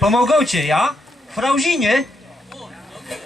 Pomogą cię, ja? Frauzinie?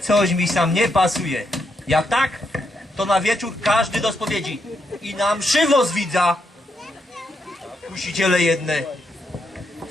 Coś mi sam nie pasuje. Jak tak, to na wieczór każdy do spowiedzi. I nam szywo z widza. Kusiciele jedne.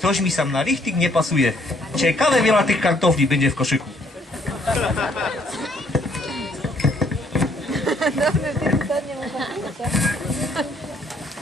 Coś mi sam na lichtik nie pasuje. Ciekawe wiele tych kartofli będzie w koszyku.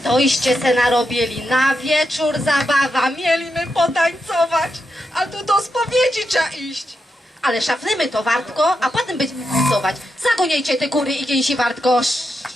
Toście se narobili, na wieczór zabawa, mieliśmy potańcować, a tu do spowiedzi trzeba iść. Ale szafnymy to wartko, a potem będziemy tańcować. Zagoniejcie te kury i gęsi wartko.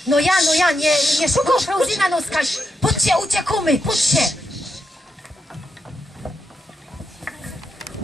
No ja, no ja, nie, nie szukam Frauzina, no skać. Pójdźcie, uciekamy, pójdźcie.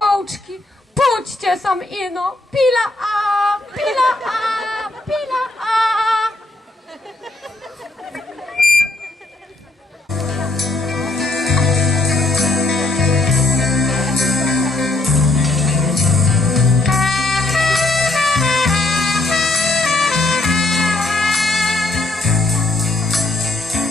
Ołczki, pójdźcie sam ino, pila a, pila a, pila a.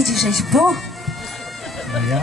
pana spowiedzi żeś? Ja?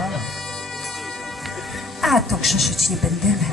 A to grzeszyć nie będziemy.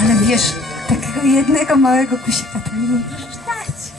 Ale wiesz, takiego jednego małego kusika to mi musisz dać.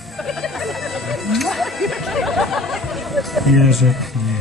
Jerzek nie.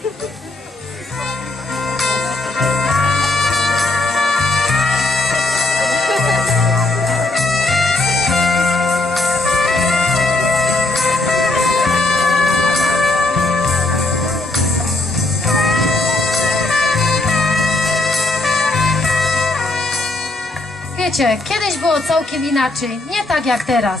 Było całkiem inaczej, nie tak jak teraz.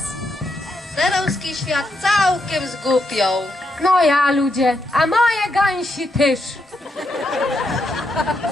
Zerowski świat całkiem zgupiał. No ja, ludzie, a moje gęsi też.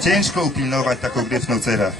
Ciężko upilnować taką gryfną cerę.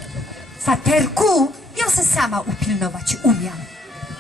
Faterku, ja se sama upilnować umiem.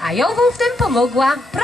A ją wam w tym pomogła, pra?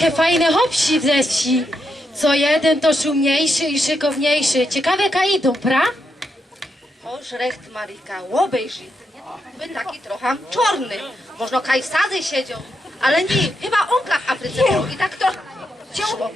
Jakie fajne hopsi wsi. Co jeden to szumniejszy i szykowniejszy. Ciekawe idą, pra? Oż recht Marika, łobejży. By taki trochę czarny. Można kaj w sadze siedział. Ale nie, chyba onka w Afryce był i tak trochę szło.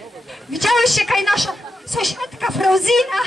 Widziałeś się, kaj nasza sąsiadka Frauzina?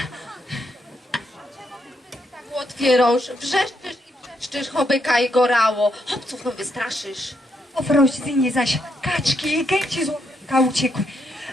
Otwierasz, wrzeszczysz i wrzeszczysz, choby kaj gorało. Hopców no wystraszysz. O Frauzinie zaś kaczki i gęci złota uciekły.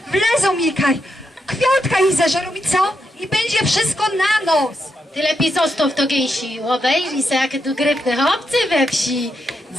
Wlezą mi kaj, kwiatka i zażerą i co? I będzie wszystko na nos. Ty lepiej zostaw to gęsi. Obejrzyj se, jakie tu grypne hopcy we wsi.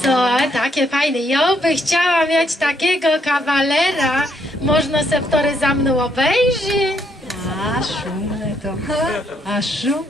Co, takie fajne. Ja by chciała mieć takiego kawalera. Można se wtory za mną obejrzy. A szumne to? A szum.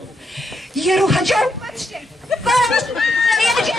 Jerucha dział, patrzcie. Patrz, jedzie,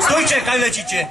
Stójcie, kaj lecicie!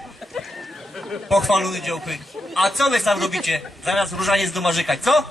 Pochwalony dziołchy. A co wy tam robicie? Zaraz różaniec domarzykać, co?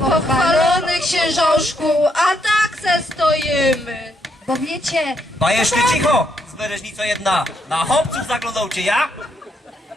Pochwalony księżoszku, a tak se stoimy. Bo wiecie, Bajeszty cicho! Zbereżnico jedna. Na chłopców zaglądał cię ja?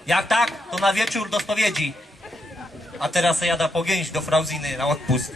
Jak tak, to na wieczór do spowiedzi. A teraz se jada po gęś do Frauziny na odpust.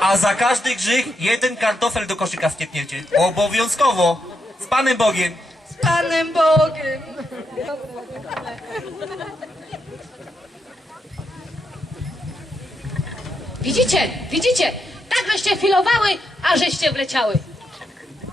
A za każdy grzych jeden kartofel do koszyka wciepniecie. Obowiązkowo. Z Panem Bogiem. Panem Bogiem. Widzicie, widzicie? Tak żeście filowały, a żeście wleciały.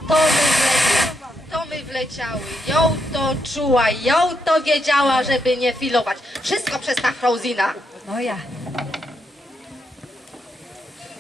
To my wleciały. To my wleciały. Ją to czuła, ją to wiedziała, żeby nie filować. Wszystko przez ta Frauzina. no ja.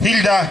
Hilda,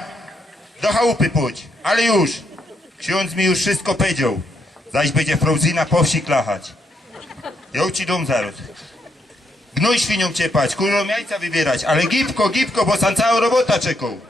do chałupy pójdź, ale już. Ksiądz mi już wszystko powiedział. Zaś będzie Frauzina po wsi klachać. Ją ci dom zaraz. Gnój świnią ciepać, kurą jajca wybierać, ale gipko, gipko, bo sam cała robota czekał.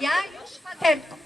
Ja już faterką.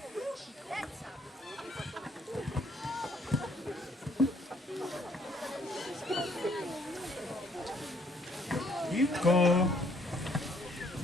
Hildko!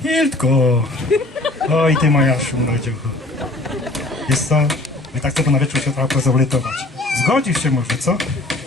Hildko! Oj, ty moja szumrodziucho. Wiesz co? My tak chcemy na wieczór się trochę. Zgodzisz się może, co?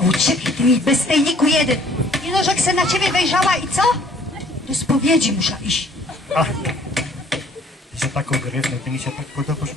Uciekaj ty mi, bezstejniku jeden. Nie no, że na ciebie wejrzała i co? Do spowiedzi muszę iść. Ach, ty się tak ogrywnę, ty mi się tak podobasz.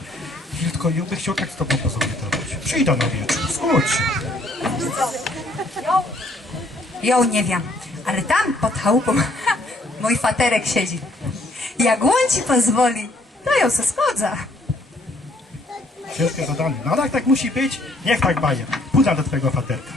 Hildko, ja bym chciał tak z tobą pozaurytować. Przyjdę na wieczór, zgodź się. Ja nie wiem, ale tam pod chałupą mój faterek siedzi. Jak on ci pozwoli, to ja się zgodzę. Ciężkie zadanie. No jak tak musi być, niech tak baje. Pójdę do twojego faterka.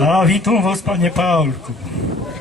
A, witam was, panie Paulku.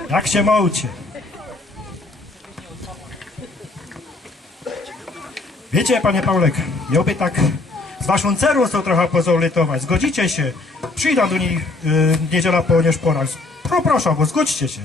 Jak się małcie? Wiecie, panie Paulek, miałby tak z waszą cerą to trochę pozaurytować. Zgodzicie się? Przyjdę do niej y, niedziela po nieszporach. Pro, proszę, bo zgodźcie się.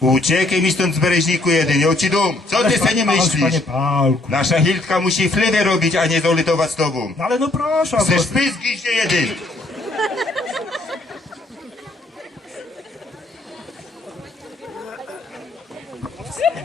Uciekaj mi stąd z bereźniku jeden, ja ci dum. Co ty sobie nie Panie myślisz? Paulku. Nasza Hildka musi flywę robić, a nie zaurytować z tobą. No ale no proszę, Chcesz bo... pyzgić nie jeden.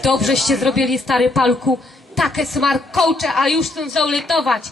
Dobrzeście zrobili, stary palku. Takie smarkołcze, a już chcą zaulytować.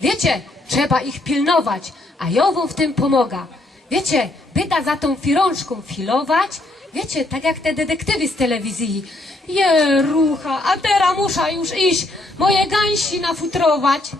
Wiecie, trzeba ich pilnować, a Jowo w tym pomaga. Wiecie, byda za tą firążką filować. Wiecie, tak jak te detektywy z telewizji. Je, rucha, a teraz muszę już iść, moje gęsi nafutrować.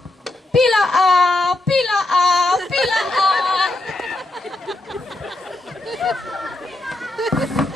Pila a, pila a, pila a.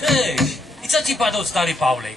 Cześć! I co ci padał stary Paulek?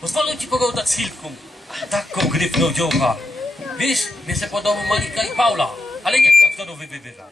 Pozwolę ci pogadać z Hilką. Taką gryfną dziołcha. Wiesz, mnie se podobał Malika i Paula, ale nie wiem, kto to wybywa.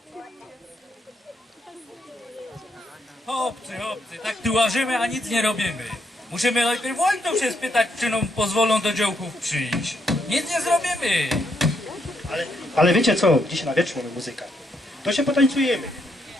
Chłopcy, chłopcy, tak tu łażymy, a nic nie robimy. Musimy najpierw Wojtów się spytać, czy nam pozwolą do dziołków przyjść. Nic nie zrobimy. Ale, ale wiecie co, dzisiaj na wieczór mamy muzyka. To się potańcujemy.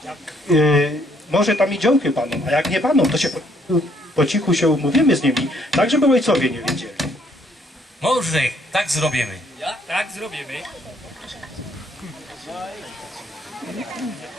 Jak, y, może tam i działkę panom, a jak nie panom, to się po, po cichu się umówimy z nimi, tak żeby ojcowie nie wiedzieli. Może, tak zrobimy. Ja? Tak zrobimy.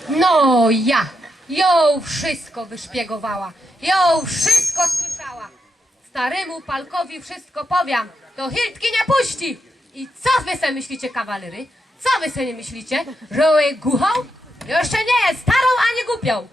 No ja, ją wszystko wyszpiegowała, ją wszystko słyszała. Staremu Palkowi wszystko powiem, to Hiltki nie puści. I co wy sobie myślicie, kawalery? Co wy sobie myślicie, że jest głuchą? Jeszcze nie jest starą ani głupią.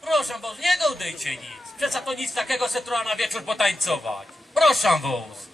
Proszę was, nie godejcie nic. Przecież to nic takiego se trzeba na wieczór potańcować. Proszę was.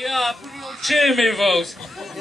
Ja proczymy was.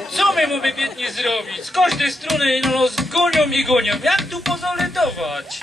Co my mamy biednie zrobić? Z każdej strony no, nas gonią i gonią. Jak tu pozoletować?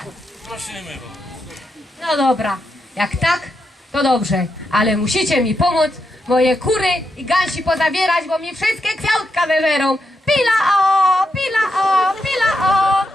Prosimy was. No dobra, jak tak, to dobrze, ale musicie mi pomóc moje kury i gęsi pozabierać, bo mi wszystkie kwiatka wywerą. Pila o, pila o, pila o.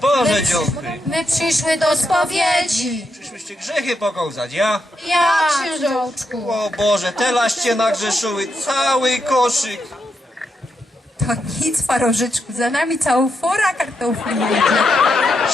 Boże dziąchy, My przyszły do spowiedzi. przyszłyście grzechy pokołzać, ja? Ja, księżołczku. O Boże, telaście nagrzeszyły cały koszyk. To nic, parożyczku, za nami całą fora kartofli jedzie.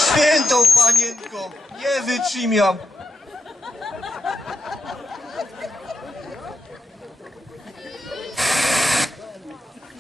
Świętą panienko, nie wytrzymiam.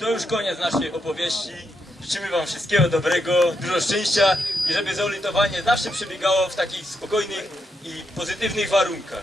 To już koniec naszej opowieści. Życzymy wam wszystkiego dobrego, dużo szczęścia i żeby zaolitowanie zawsze przebiegało w takich spokojnych i pozytywnych warunkach.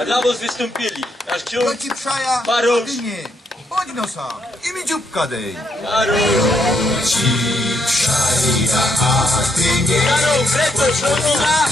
A dla was wystąpili nasz ksiądz, ci przaja, a ty nie. Chodź no sam i mi dzióbka dej. Karol, Karol, Kreco, Szlomina.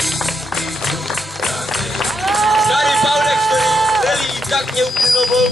Stary Paulek, który Reli i tak nie upilnował.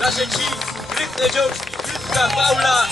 Nasze ci grytne dziążki, Jutka, Paula.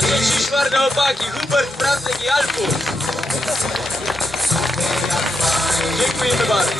Dzieci szwarne chłopaki, Hubert, Francek i Alfu. Dziękujemy bardzo.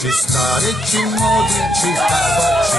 Czy stary, czy młody, czy baba, czy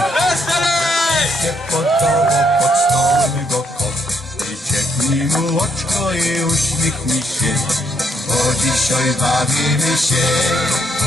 się pod tobą, pod stołem go kot. Wycieknij mu oczko i uśmiechnij się, bo dzisiaj bawimy się.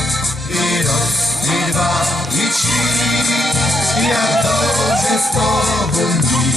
I raz, i dwa, i trzy, jak dobrze z tobą mi.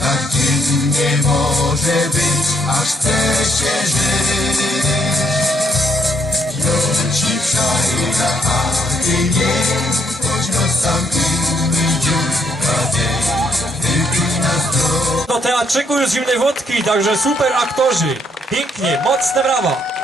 Tak dzień nie może być, aż chce się żyć. Jo ci przajda, a ty nie, choć no sam inny dziurka dzień. Do teatrzyku już zimnej wódki, także super aktorzy. Pięknie, mocne brawa.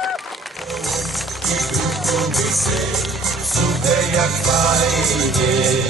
Jak fajnie,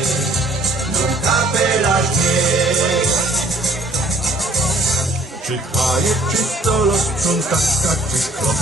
kapela nie. Czy haje, czy stolo, sprzątaczka, czy szkło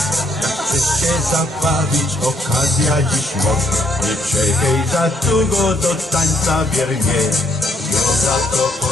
Jak chcesz się zabawić, okazja dziś może. Nie czekaj za długo do tańca wiernie. Jo za to